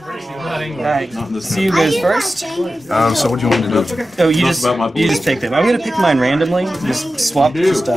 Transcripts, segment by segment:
Alright, see you guys first. Um, so what do you want me to do? Oh, you just you just pick them. I'm gonna pick mine randomly. Just swap, just uh,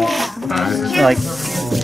like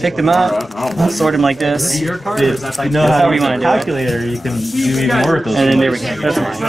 pick them up, sort them like this, If you know how how to we use wanna a do it. calculator, you can do even more with those. and then there we go. That's mine.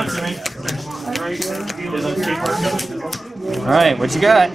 All right, what you got?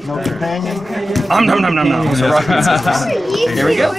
Um, nom nom nom nom. So rock, paper, scissors. There we go.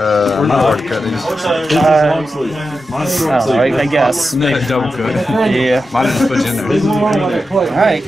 Woo! Uh, I'm not hard to cut these. I don't know, I, I guess. Double cut. Yeah. Might have just put you in there. All right.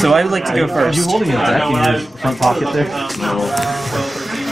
So I would like to go first. Are you holding a deck in your front pocket there?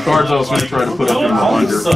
Cards I was going to try to put up in my binder. I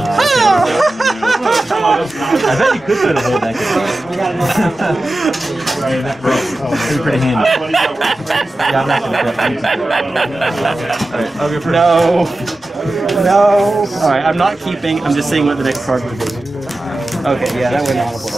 bet you could put a whole deck in there. Pretty, pretty handy. Yeah, I'm not gonna put No. No. All right, I'm not keeping. I'm just seeing what the next card would be. Okay, yeah, that would not work.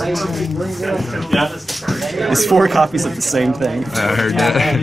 It's four copies of the same thing. I heard that.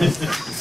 Yeah.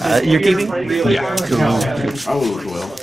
Uh, you're keeping? Yeah. Cool. I will as well.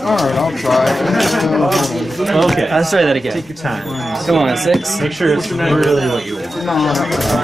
Alright, I'll try. Okay, Let's try that again. take your time. Come on, six. Make sure it's really what you want.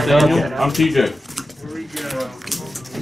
Daniel, I'm TJ.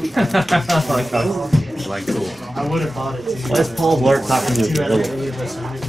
Like cool. I would have bought it too. Why is Paul Blart talking to a gorilla?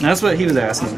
That's what he was asking.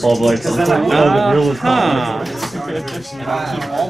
Paul Blart's oh, the gorilla's Huh.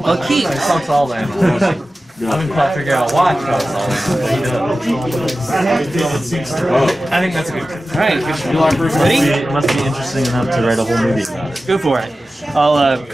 I'll keep. Talks all the animals. I've been trying to figure out why he talks all the animals, but he does. I think that's a good. All right, you are first. Ready? It must be interesting enough to write a whole movie about it. Go for it. I'll. Uh,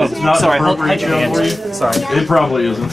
oh, sorry. Hold, hide your hand. Sorry. It probably isn't.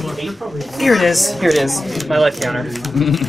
Here it is. Here it is. My left counter.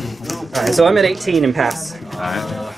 All right, so I'm at 18 and pass. Alright.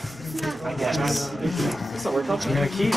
I guess. That's not working. I'm gonna keep.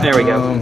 There we go.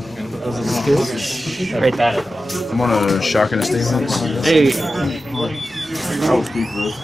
Right that. I'm on a shock and a statement. Hey. I will keep this.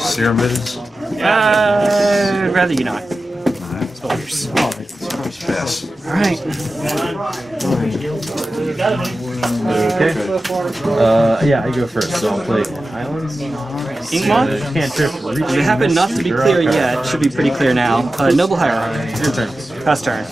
Serum visions. Uh, rather you not. Spoilers. Pass. All right. Okay. Uh, yeah, I go first, so I'll play Islands. Inkmoth? Can't trip. It happened not to be clear yet, it should be pretty clear now. Uh, Noble Hierarch. Your turn. Pass turn.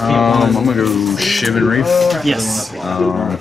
Um, I'm gonna go Shivan Reef. Yes. Um,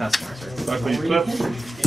and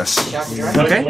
pass. Okay.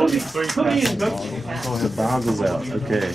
The Bob is out. Okay.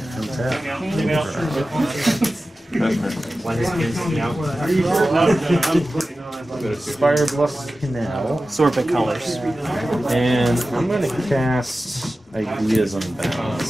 Spirebluff Canal. Sorbet colors. And I'm gonna cast Ideas Unbound.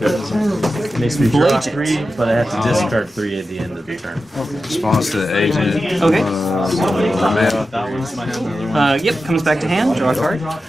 It makes me draw Blagent. three, but I have to discard three at the end of the turn. Response to the agent. Okay. Uh, man. Uh, yep, comes back to hand. Draw a card. I'll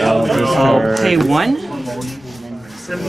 I'll discard pay one.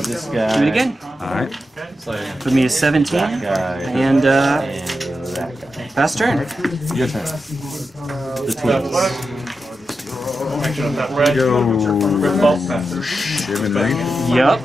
this guy. Do it again. Alright. Put me to 17. Guy. And uh, And that guy. pass turn. Your turn. The twins. Go. Shivan Reef. Yup.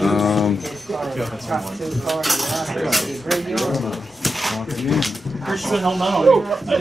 Um,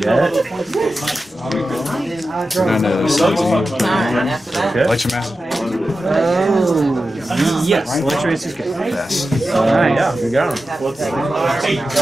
Yeah. and uh, 17. Okay. Electromaster. Oh. Yes, Electromace is good. Pass. Alright. Yeah, you got him.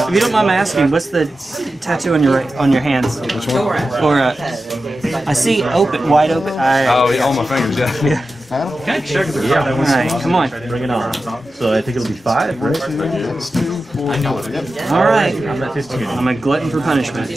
If you don't mind my asking, what's the tattoo on your right, on your hands? Which one? Or uh, I see open, wide open. I, Oh, yeah, all my fingers, yeah. yeah. Yeah. Alright, come on. Bring it on. So I think it'll be five, right? Alright. I'm at 15. I'm a glutton for punishment.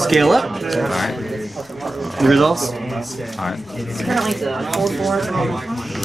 Scale up. The results? Alright.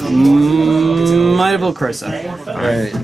Mm, Might of Old Krosa. Alright.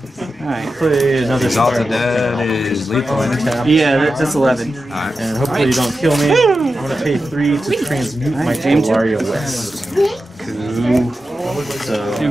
Alright. Play another Exalted Spire Dad is lethal. isn't it? Yeah, that, that's 11. Alright. And hopefully you don't kill me. I'm gonna pay three to transmute my Game two. Tolaria West. Dude,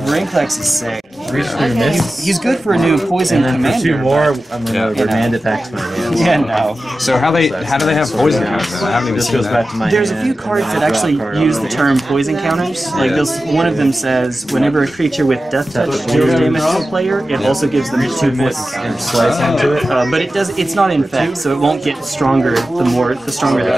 Brainplex is sick. Reach through miss. He's good for a new poison And then for two commander. more, I'm gonna Yeah. demand it back to my hand. Yeah, no. So how they how do they have poison counters? I haven't even This seen goes that. back to my There's a few cards that I draw a actually card use the term poison counters. Like Yeah. this, one of them says, whenever a creature with death touch deals damage to a player, it also gives them two Two poison miss and counters. slice into it. Uh, but it does. It's not infect, so it won't get stronger the more the stronger the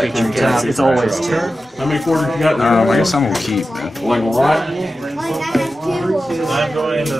creature gets. It's always two. How many quarters you got Um, I guess I'm gonna keep. Like a lot?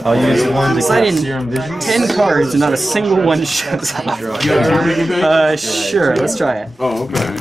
I'll use one to cast in Serum Vision. ten cards and not a single one shows up. You got two piggy banks? Uh, sure. Let's try it. Oh, okay.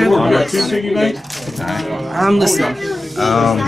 You got two piggy banks? I'm listening. Um,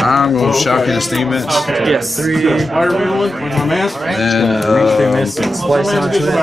I'm gonna shock in a Steam Vents. Yes. Three. Fire wheeling with my mask? And Uh, reach through uh, miss and slice onto it.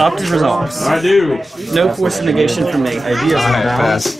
Opt resolves. I do. No force negation from me. Ideas alright, unbound. pass.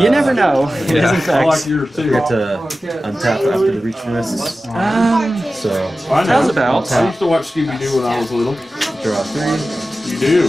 You never know. It is Yeah. in I fact. like yours too. Get to untap after the reach misses. Um, So I know. How's about- I used to watch Scooby Doo when I was little. draw three. You do.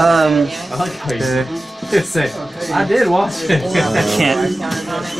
um, I like how you say, I did watch it. I can't.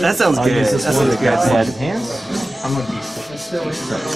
That sounds good. use That this one sounds to good. Sleight of Hand. I'm gonna be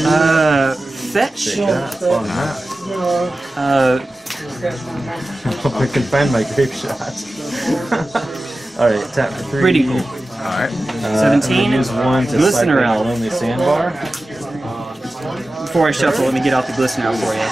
Uh, fetch. Take that. On that. Uh, Hope I can find my Grapeshot. Alright, tap for three. pretty cool. Alright. Uh, 17. I'm use one to Glistener Elf. lonely sandbar. Before I shuffle, let me get out the glistener out for you.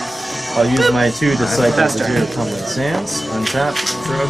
I'll use my two to cycle the zero tumbling sands. Untap, card.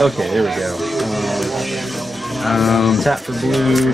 Okay, there we go. Um, Um, tap for blue,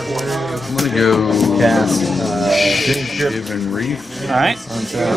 I'm gonna go cast uh, Dream Given Reef. All right. untap,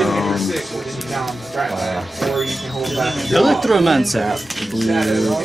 Electromancer. blue,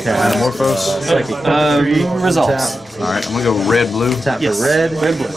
cast Manamorphose, Psychic Uh, three, results. Alright, I'm gonna go red blue. tap Yes. for red, Red blue.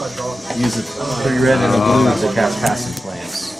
use it three red and a blue to cast Past in Flames.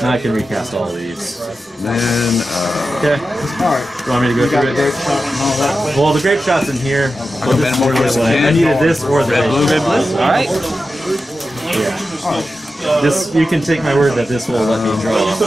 Now I can recast all these. Then uh, Okay. Alright. You want me to go through it? Well, the Grapeshot's in here. I'll just Metamorphosis order the- I needed this or the red blue, red blue. All right. Yeah. This you can take my word that this will let me draw the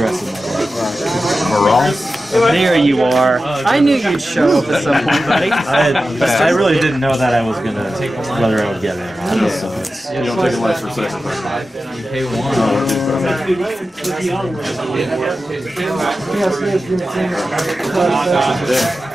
rest of my life. We're wrong. There you oh, are. I knew you'd show up at some point, buddy. I, I really didn't know that I was gonna whether I would get it or not. So it's You don't take a life for sacrifice. pay one.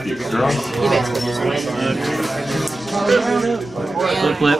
You can. Flip, flip.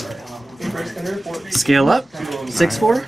Scale up. Six four.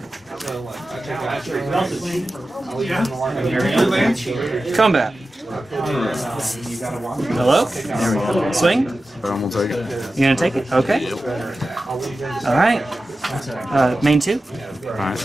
Combat. Hello. There we go. Swing. I'm gonna take it. You gonna take it? Okay. All right. Uh, main two. Alright.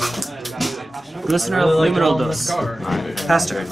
Glistener Luminal Dos. Pass turn.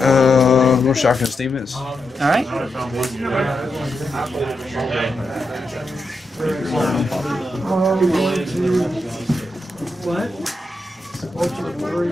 Uh, more shock in a Steam Vents. All right.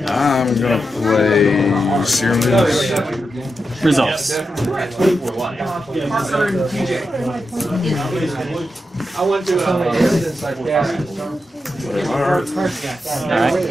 I'm gonna play Serum News. Results. All right.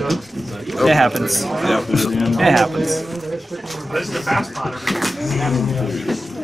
It happens. It happens.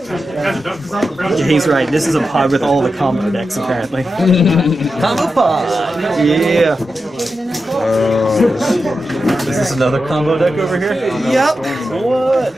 Yeah, he's right. This is a pod with all the combo decks, apparently. combo pod! Yeah. Oh. is this another combo deck over here? Yep. What?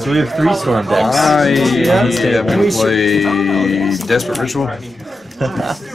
So we have three storm decks. I am gonna play Desperate Ritual.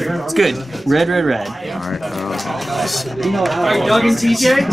It's good. Red, red, red. Alright. Uh, Doug and TJ?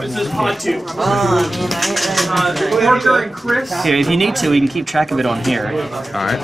This is pod two. Uh, Porker and Chris. Here, if you need to, we can keep track of it on here. Alright.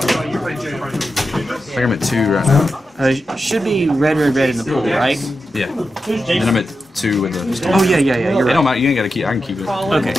think I'm at two right now. Uh, should be red, red, red in the pool, right? Yeah. Then I'm at two with the storm. Oh yeah, yeah, yeah. You're It don't matter. You ain't gotta keep. I can keep it. Okay.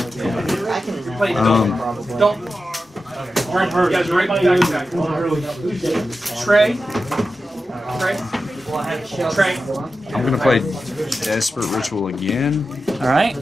Trey. Trey. Trey. I'm gonna play Desperate Ritual again. All right.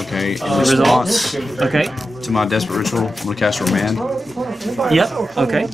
Okay. In Results. response Okay. to my Desperate Ritual, I'm gonna cast Remand. Yep. Okay.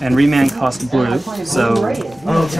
And remand cost blue, so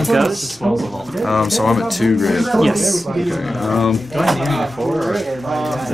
goes. Um, so I'm at two red. Yes. Okay. Um, I'm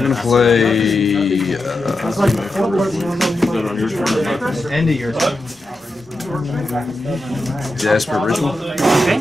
gonna play. Uh, End of your turn. Desperate Ritual. Okay.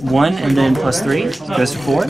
One and then plus three goes to four.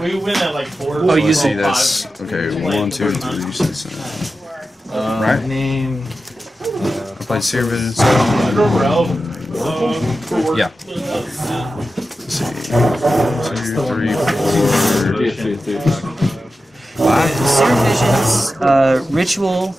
We win at like four. Oh, you see. see That's okay. One, two, three, six, seven. Right. Name. I played Seer Vision. So yeah. Let's see. Two, three, four. Serum visions, uh, ritual,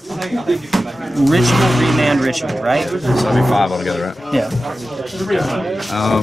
ritual, remand, ritual, right? So that'd be five altogether, right? Yeah. Um,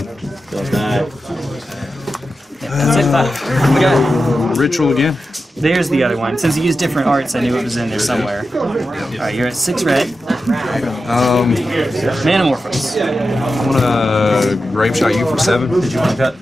That's it. Five. We got. Ritual again. There's the other one. Since you used different arts, I knew it was in there somewhere. All right, you're at six red. Um, Manamorphose. I'm gonna Grapeshot you for seven. Did you want to cut?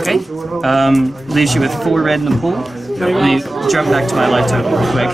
Okay. Um, leaves you with four red in the pool. Let me jump back to my life total real quick.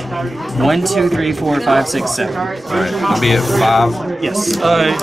One, two, three, four, five, six, seven. Alright, I'll be at five. Yes. Uh,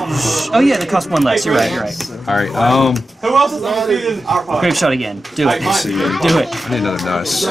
oh yeah, that costs one less. You're right. You're right. Alright, um, Who else is undefeated? Our pod. Grapeshot again. Do it. let's see. Do it. I need another dice.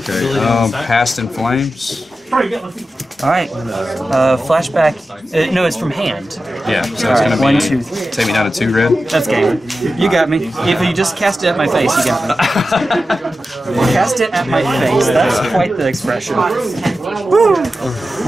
Okay, um, Past in Flames. All right. Uh, flashback. Uh, no, it's from hand. Yeah, so it's gonna be. one, two, three. Take me down to two red. That's game. You got me. If you just cast it at my face, you got me. cast it at my face. That's quite the expression. Woo!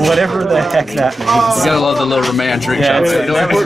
Whatever the heck that means. You gotta love the little romantic Yeah, shots. that. That was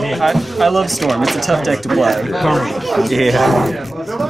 me. I, I love Storm. It's a tough deck to play. Yeah.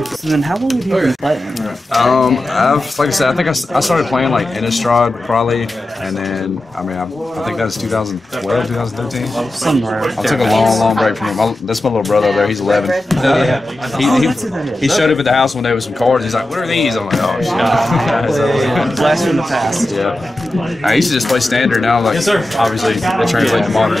So then, how long have you been playing? Um, I've like I said, I think I, I started playing like Innistrad probably, and then I mean I, I think that was 2012, 2013. Somewhere. I took a long, long break from him. My, that's my little brother over there. He's 11. Uh, he, that's who that he, he showed up at the house one day with some cards. He's like, "What are these?" I'm like, "Oh shit." Blast from the past. Yeah. I used to just play standard. Now, like, obviously, they translate to modern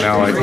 now. Like,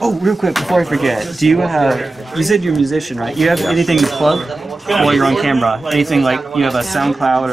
Oh, real quick before I forget, do you have? You said you're a musician, right? You have anything to plug while you're on camera? Anything like you have a SoundCloud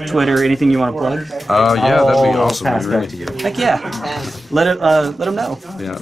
or Twitter? Anything you want to plug? uh, yeah, that'd be I'll awesome. pass Really. back to you. Heck yeah. Let it. Uh, let them know. Yeah.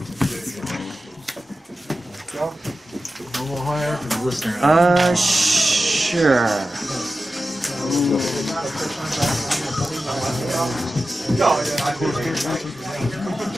Uh, sure.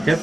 Yep.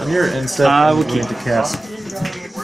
On your end step, Uh, we'll keep to cast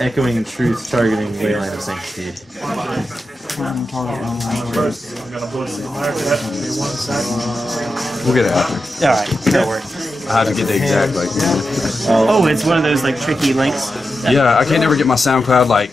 Echoing Truth targeting Leyline of Sanctity. We'll get it after. All right. That work. I have to get the exact like. Oh, it's one of those like tricky links. Yeah, I can't never get my SoundCloud like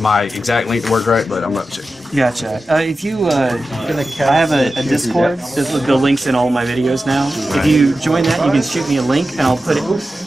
my exact link to work right, but I'm about to check. Gotcha. Uh, if you, uh, Gonna cast I have a, a Discord. There's the links in all my videos now. If you join that, you can shoot me a link, and I'll put it.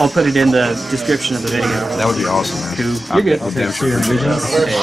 I'll put it in the description of the video. That would be awesome, man. Cool. I'll- You're good. I'll damn sure. Your. Hey,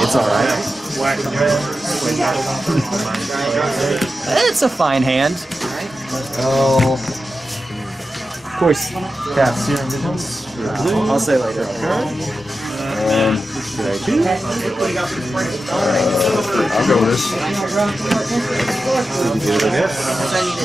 it's all right. It's a fine hand. Oh, Of course. cast Serum Visions. I'll say later. And should I choose? I'll go with this.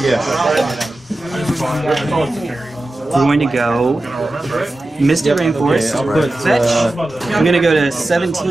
Yeah. We're going to go Misty Rainforest. I'll put, Fetch. uh, I'm going to go to 17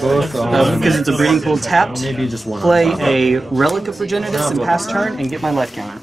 Both uh, because it's a breeding pool tapped. Maybe just one. Play a Relic of Progenitus and pass turn and get my life counter.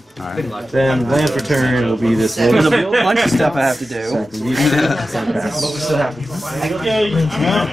Then land for turn will be this There's a bunch of stuff I have to do. You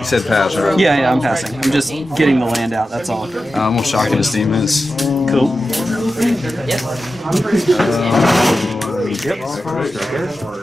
said pass, right? Yeah, yeah, I'm passing. I'm just getting the land out. That's all. Uh, I'm gonna shock into steam minutes. Cool.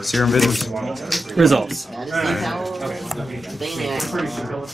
Serum visions. Results.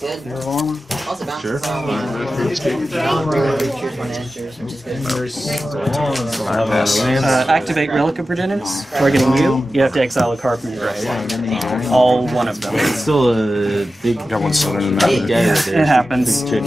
Good. Also bounce. Sure. Not really choose one answers, which is good. I have a land. Uh, activate Relic of Progenitus. Targeting you, you have to exile a card from your grave. All one of them. It's still a big Got one still in the map. guy. It happens. Chick.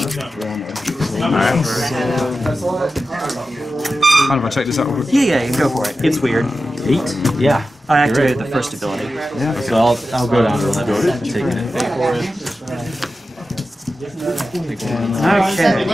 Mind if I check this out? real quick? Yeah, yeah, go for it. It's weird. Eight? Yeah. I activated the first ability. Yeah. So I'll, I'll go down to 11. I'm taking it. Okay.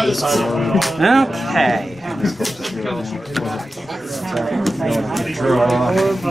Okay.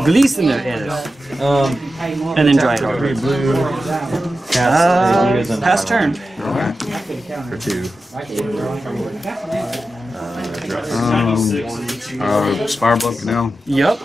Gleasoner is. Um, And then Dryad three Arbor. blue. Cast Uh, a you guys on pass turn. For two. Um, uh, Spirebluff Canal. Yep.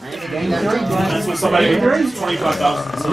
That's what somebody, twenty-five thousand.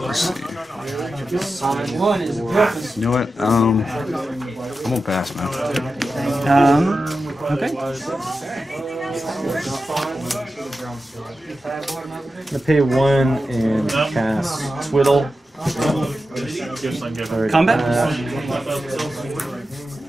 Let's see. You know what? Um, I'm gonna pass, man. Um, okay. I'm gonna pay one and cast Twiddle. Or, Combat? uh,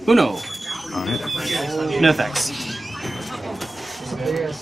Uno. Alright. No thanks.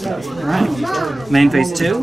Alright. Main phase two. You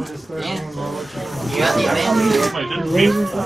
got the advantage.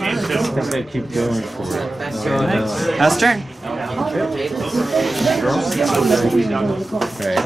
I think I keep going for it. Pass turn. Alright,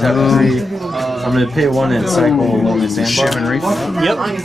tap three. I'm gonna pay one and cycle Lonely Sandbar. Shivan Reef. Yep. I can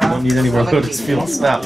I don't need any more Lotus Field Snap.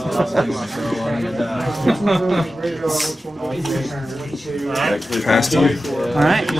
Pass to you. Alright.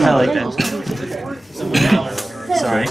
I like that. Sorry.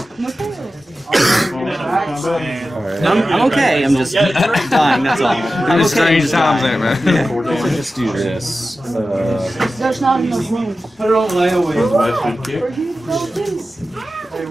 I'm, I'm okay. I'm just dying. That's all. I'm okay. Strange just times dying. there, man. Let's just do this. Uh, There's not enough room. Put it on layaway.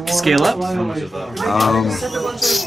Scale up. Um,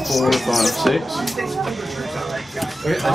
Four, five, six.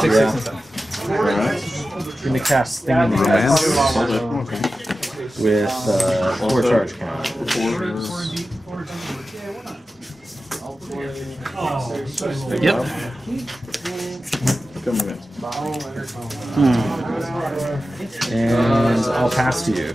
yeah. Gonna cast Thing in the Romance. with uh, four charge count. Yep. Come in. And I'll pass to you.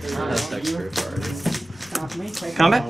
Combat.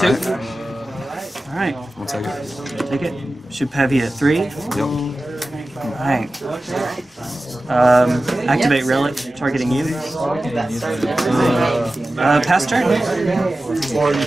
Two. Alright. Take it. Take it. Should have you at three. Yep. Alright. Um, activate relic, targeting you. Uh, pass turn.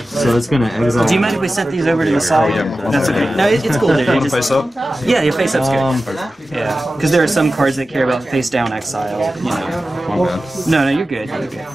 So it's gonna exile. Do you mind if we set these over to the side? That's okay. No, it, it's cool, dude. It Want to just- face up? yeah, your face up's good. Um, Yeah, because there are some cards that care about face down exile. You know. No, no, you're good. You're good.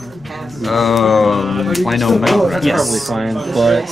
Um, Plano Mountain. That's Yes. probably fine, but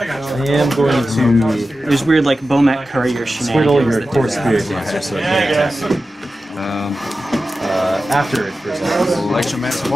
I am going to There's weird like Bomat Courier twiddle shenanigans. your that do core that. spirit dancer so it can Um, uh, after it resolves. Electromancer.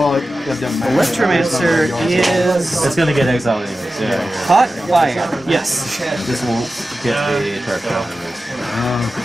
Electromancer is It's gonna get exiled anyways. Yeah. hot fire. Yes. This won't get the target count anyways.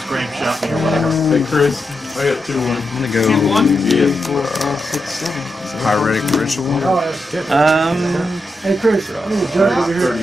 Scream shot me or whatever. Hey, Chris, I got two one. I'm gonna go Pyretic Ritual. Um. Hey Chris, I need a judge over here.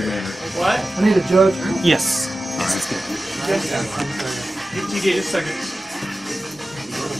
What? I need a judge. Yes. Yes, that's good. You get a second.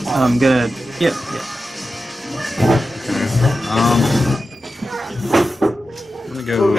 I'm gonna. Yeah. Um, I'm gonna go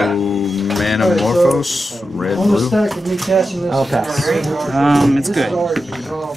Manamorphose, red On the blue. stack of me casting this. I'll pass. Um. It's good.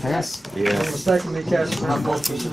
Pass? On the stack of me casting this.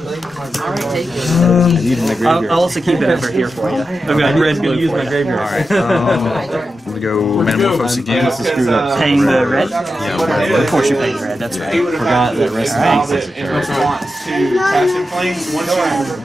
Alright, take it. I need in my I'll. I'll also keep it over here for you. I've got red blue use my graveyard. Alright, um, I'm gonna go Manamorphose again. Screwed up. Paying the red. Yeah, Of course you're paying red. That's right. Forgot that rest of the things In response to casting flames, once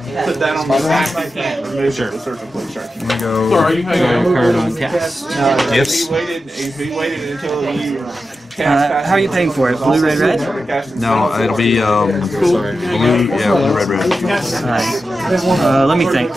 you put that on the back, you can't remove Sure. the circle plate charge. I'm gonna go Sorry, you hang on. Card on cast. If gifts. he waited, if he waited until you Uh, how are you paying for it? Blue, red, red? No, it'll be um blue. Yeah, blue, red, red. Alright. Uh, let me think.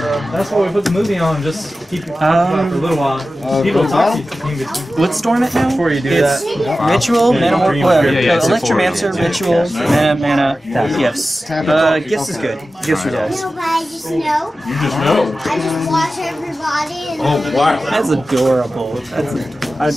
That's why we put the movie on, just keep it Um, for a little while. People talk to you. you. can- Storm it now? Before you do it's that. Ritual, Mana War, green well, was. Yeah, yeah, it's a four. Electromancer, Ritual, Mana, Mana, Gifts. Uh, Gifts is good. Gifts resolves. No, but I just know. You just know. I just watch everybody Oh, wow. That's adorable. That's a, I,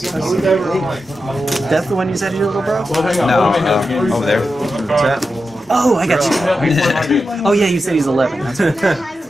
that's the one you said to your little bro? Well, hang. No, Let me have uh, you. over there. Oh, I got you. oh yeah, you said he's 11.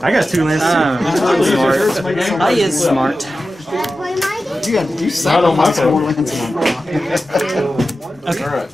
That's right. I got two lands too. Um, I'm smart. I is smart. Can I play my game? You got you Not suck on on my my phone. score lands. All right.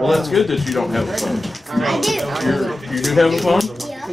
Well, that's good that you don't have a phone. I do. You're, do have a phone? Yeah.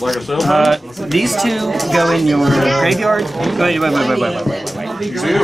Like a cell phone? Uh, these two go in your graveyard. Wait, wait, wait, wait, wait, wait, wait, wait. you do.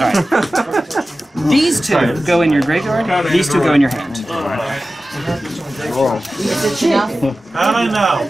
Alright. These two go in your graveyard. These two go in your hand. How do I know?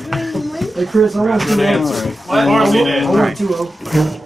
Hey, Chris, I want Good two answer. oh. I want two oh.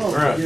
All right.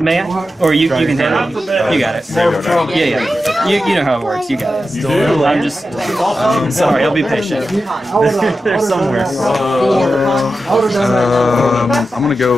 May I? Or you, you can handle it. You got it. Yeah, yeah. You, you know how it works. You got it. You do? I'm just sorry. I'll be patient. They're somewhere. I would've done that. Um, I'm gonna go.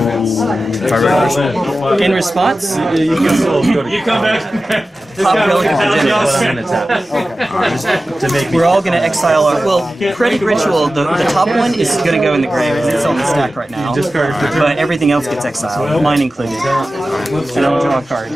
In response, You can still go to You come back. Pop Relic of But Divinity. I'm gonna tap. To make We're all gonna exile our. Well, Credit Ritual, the, the top one is gonna go in the grave. It's on the stack right now. discard your turn. But everything else gets exiled, mine included. And I'll draw a card.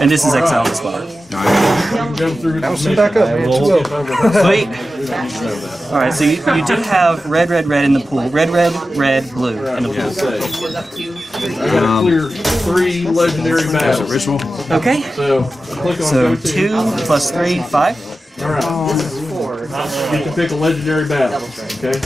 And this is exiled as well. Jump through the Sit back up, man. Two Sweet. Alright, so you, you do have red, red, red in the pool. Red, red, red, blue in the pool. say. I gotta clear three legendary battles. Ritual. Okay, So click on so go to. two plus three, five. All right. This is four. You can pick a legendary battle. Okay.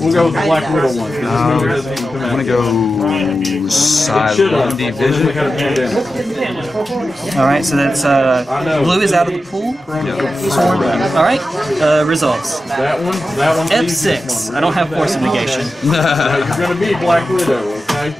We'll go with the Black Widow one. 'cause this movie hasn't even come I'm gonna go It should have. Silent Division. got a pandemic. Alright, so that's uh blue is out of the pool. Alright, uh resolves. That one. That one. F6. I don't have force of negation. Now, you're gonna be Black Widow. Okay.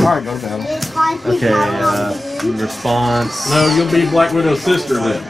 Alright, go down. There's five people Okay, around uh, response. No, you'll be Black Widow's sister then.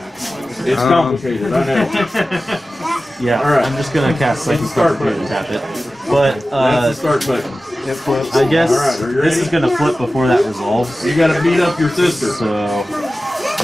It's complicated. I know. Yeah, Alright. I'm just gonna cast Psychic Start Start and tap it. But That's uh, the start button. I guess Alright, are you this is gonna flip before that resolves. You gotta beat up your sister. So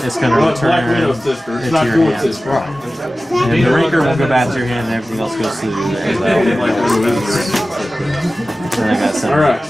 it's it's Black return Widow's sister. It's into not your your hand. sister. And the Raker will go back to your hand and everything else goes to the exile. Black Widow is your sister. Then I got seven. All right.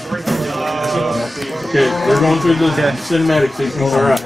Okay, we're going through the cinematic sequence. All right.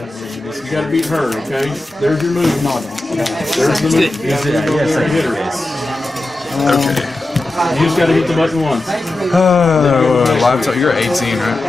You gotta beat her. Okay. There's your move. There's the move. You gotta Yeah, go yeah, there and hit her. phase. You just gotta hit the button once. Uh, live talk. You're 18, right?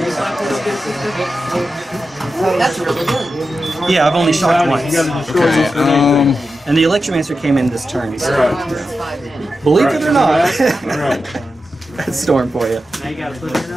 That's really good. Yeah, I've only shot once. Okay. Um, And the Electromancer came in this turn. So All right. believe All right, it or not, back. All right. that's Storm for you. I'm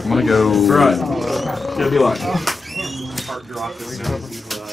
gonna go Right. Gotta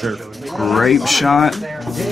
be like. Grapeshot,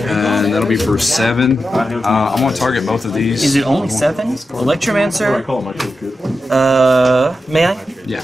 and that'll be for seven. Uh, I'm gonna target both of these. Is it only seven? Electromancer. call it my toolkit. Uh, may I? Yeah.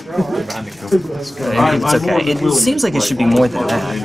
It's okay. It seems like it should be more than that.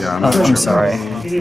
Yeah. I'm Oh, not I'm sorry.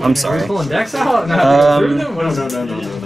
I'm sorry. Pulling decks out? No, Um, No, no, no, no, no,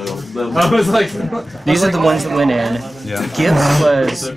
no. I was like, These are the ones that went in. Yeah. Gift was,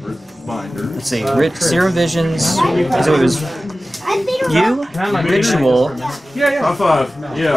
let's see, Rit- Serum Visions. So it was I beat him you, Ritual. High five. Yeah.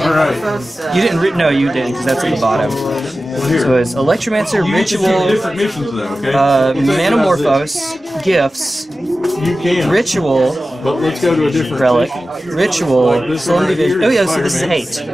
All right. You didn't, ri- no, you didn't, because that's at the bottom. So it's Electromancer, You get Ritual, different missions though. Okay. uh, We'll take it as Manamorphose, Gifts. You can. Ritual, But let's go to a different Relic, mission. Ritual, this Solemn right Division. Oh yeah, so this is eight.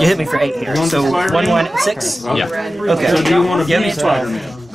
You hit me for eight here. So the one, one, six. Yeah. Okay. So do you want to Give be me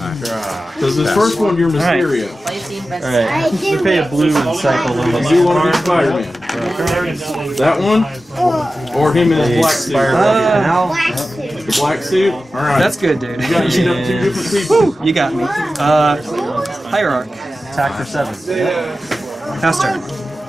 a try. Spider-Man? Because this first one you're Mysterio. Alright. I did We pay a blue and cycle them. Do you want to be Spider-Man? That one? Or him in his black suit? Uh, black suit. The black suit? All right. that's good, dude. You got to up two different people. You got me. Uh, Hierarch. Attack for seven. House turn.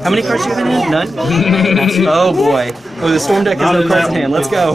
How many cards do you have in hand? None? oh boy. Oh, the Storm deck has Not no in cards in hand. Let's go.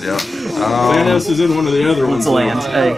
Yeah. Thanos is in one of the other ones. It's a land. Hey.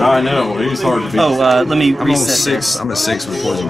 I know. He's hard to beat. Oh, uh, let me I'm on reset six. this. I'm at six with poison.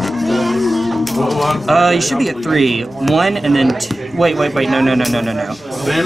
Uh, you should be at three. One and then two. Wait, wait, wait. No, no, no, no, no, no.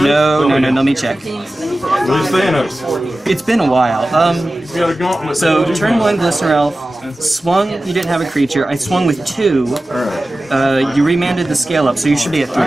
No, no, no. Let me check. Where's Thanos? It's been a while. Um, He's got a gauntlet. so turn one, Glistener Elf. Swung. You didn't have a creature. I swung with two. Uh, you remanded the scale up, so you should be at three.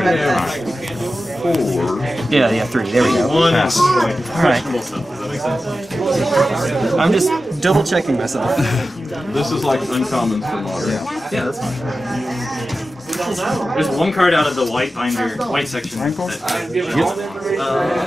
Yeah, yeah, three. There we go. One. All right. I'm just double checking myself. This is like uncommon for modern. Yeah, yeah that's fine. There's one card out of the white binder, white section. That,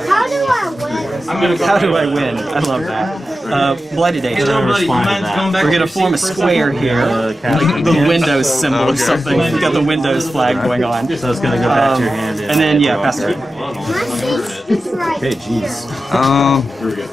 How do I win? I'm gonna go. How do I win? I love that. Uh, Blighted Age. Everybody, you mind going back We're gonna form a square here, Uh, the. Windows symbol or something. We've got the Windows flag going on. So it's gonna go back Um, to your hand. and then yeah, pass it. My seat is right. Okay, jeez. Um, Here we go.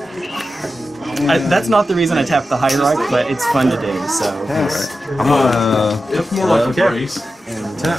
I, that's not the reason I tapped the hierarch, but it's fun to do. So I'm gonna It's more like a Okay. brace.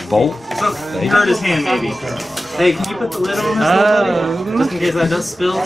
bolt. He hurt his hand, maybe. Hey, can you put the lid on this Uh, little? Just in case that does spill. How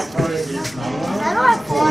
do I fall?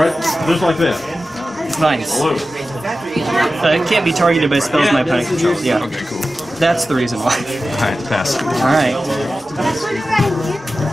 Right? Just like that. nice. Hello. Uh, it can't be targeted by spells my opponent controls. Yeah. Okay, cool. That's the reason why. Alright, pass. All right.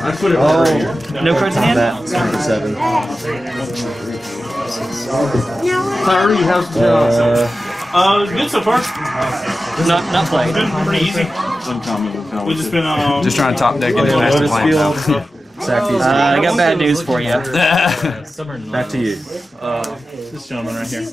I put it right here. I put it right here. No cards in hand. That seven. Now what? Tyree, how's the Uh, Uh, good so far. Not not played. Been pretty easy. uncommon. uncommon. We've just been um. Just trying to top deck into master Lotus plan now. field. Sack. Uh, I got bad news for you. Back to you. Uh, this gentleman right here.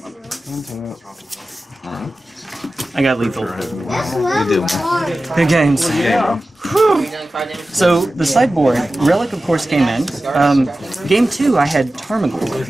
I got lethal. That's level one. Good games. Are you doing card damage? So the sideboard, Relic of course came in. Um, game two, I had Tarmogoyf.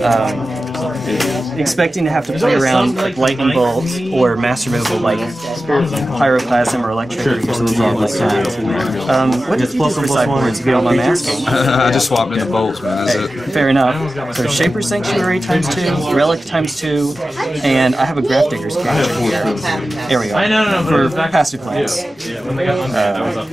Um, expecting to have to play around like lightning bolts or mass removal like pyroclasm or electric or something like that. Um, what did you do for sideboards if you don't mind asking? I just swapped in the bolts, man. That's it. Fair enough. So Shaper Sanctuary times two, Relic times two, and I have a Grafdigger's Cage here. There we go. I know, no, no, For but back- passive plans. When they got unmanned, I was up.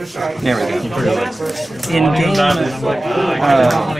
There we go. In game, uh,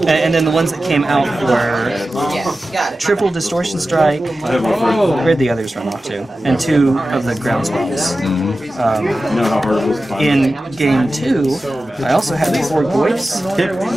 and, and then the ones that came out were Yeah, got it. triple distortion strike. Where'd the others run off to? And two of the ground spells. You know how hard it was to find. In game two, I also had four Goyfs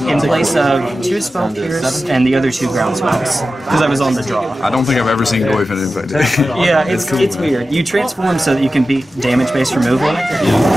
in place of two spell pierce and the other two ground spells because I was on the draw. I don't think I've ever seen Goyf in but Yeah, it's it's weird. You transform so that you can beat damage-based removal,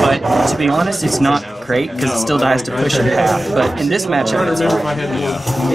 but to be honest, it's not great because it still dies to push in half. But in this matchup, it's If great. I had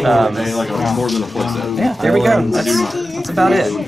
one, hey, like a, more than a flip set. Yeah, there we go. That's, that's about it.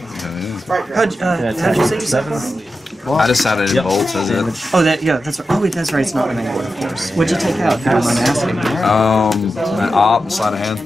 How'd, uh, how'd you say you said? I decided in bolts as it. Oh, that yeah, that's right. Oh wait, that's right. It's not the main one, of course. What'd you take out? How am I asking? Um, an op, sleight of hand.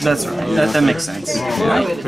That's right. That, that makes sense. Pay